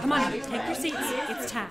Come on, take your seats. It's time.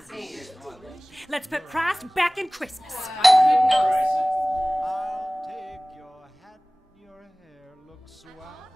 Let's put Christ back in Christmas. I'll take your hat, your hair looks swell.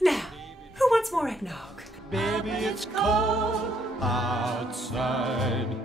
Now, who wants more eggnog? Baby, it's cold outside.